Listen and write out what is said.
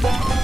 Bye.